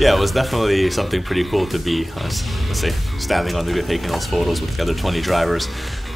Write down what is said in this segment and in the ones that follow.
Yeah, it was definitely something pretty cool to be, uh, let's say, standing on the grid taking those photos with the other 20 drivers.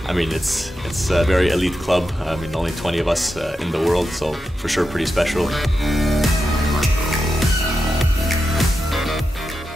I mean, it's it's a very elite club. I mean, only 20 of us uh, in the world, so for sure pretty special.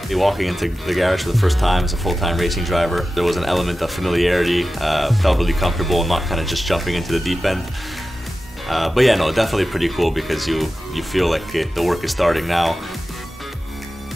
Walking into the garage for the first time as a full-time racing driver, there was an element of familiarity. Uh, felt really comfortable, not kind of just jumping into the deep end. Uh, but yeah, no, definitely pretty cool because you you feel like it, the work is starting now.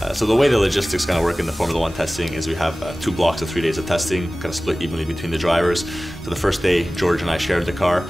Uh, so the way the logistics kind of work in the Formula One testing is we have uh, two blocks of three days of testing, kind of split evenly between the drivers. So the first day, George and I shared the car.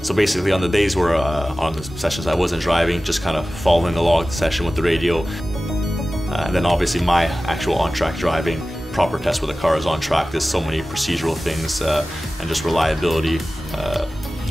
So basically, on the days where uh, on the sessions I wasn't driving, just kind of following along the session with the radio. Uh, and then obviously my actual on-track driving, proper test where the car is on track. There's so many procedural things uh, and just reliability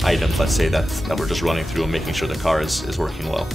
items, let's say, that, that we're just running through and making sure the car is, is working well.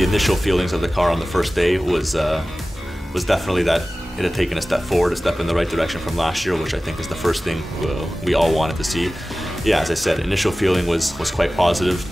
The initial feelings of the car on the first day was uh, was definitely that it had taken a step forward, a step in the right direction from last year, which I think is the first thing we all wanted to see. Yeah, as I said, initial feeling was was quite positive.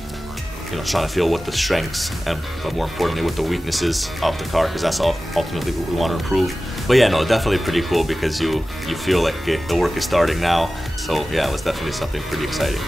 You know, trying to feel what the strengths and, but more importantly, what the weaknesses of the car, because that's all ultimately what we want to improve. But yeah, no, definitely pretty cool because you you feel like the work is starting now. So yeah, it was definitely something pretty exciting.